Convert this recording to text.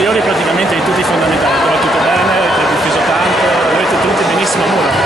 migliori praticamente di tutti i fondamentali, però tutto bene, ti ha difeso tanto, avete tutti benissimo a muro.